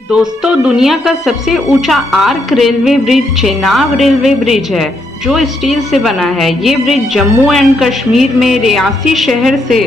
दोस्तों, दुनिया का सबसे ऊँचा arch railway bridge Chenab railway bridge है, जो स्टील से बना है। ये ब्रिज जम्मू एंड कश्मीर में रियासी शहर से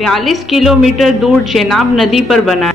42 किलोमीटर दूर चेनाब नदी पर बना है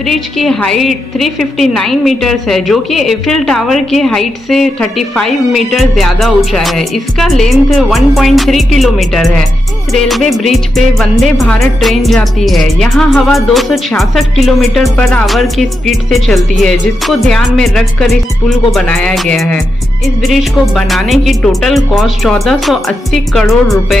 ब्रिज की हाइट 359 मीटर्स है, जो कि एफिल टावर की हाइट से 35 मीटर ज़्यादा ऊँचा है। इसका लेंथ 1.3 किलोमीटर है। इस रेलवे ब्रिज पे वंदे भारत ट्रेन जाती है। यहाँ हवा दो सौ छियासठ किलोमीटर पर आवर की स्पीड से चलती है, जिसको ध्यान में रखकर इस पुल को बनाया गया है। इस ब्रिज को बनाने की टोटल कॉस्ट 1480 करोड़ रुपए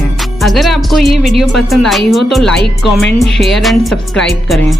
है। अगर आपको ये वीडियो पसंद आई हो तो like comment share and subscribe करें।